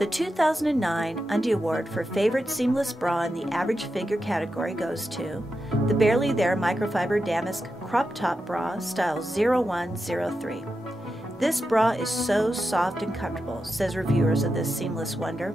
The 2009 Undie Award for Favorite Seamless Bra in the Average Figure category goes to the Barely There Microfiber Damask Crop Top Bra, style 0103. This bra is so soft and comfortable, says reviewers of this seamless wonder.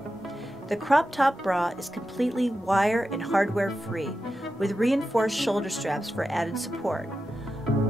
The crop top bra is completely wire and hardware free, with reinforced shoulder straps for added support.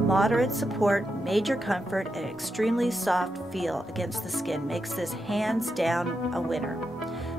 Moderate support, major comfort, and extremely soft feel against the skin makes this hands down a winner.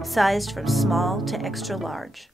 Sized from small to extra large.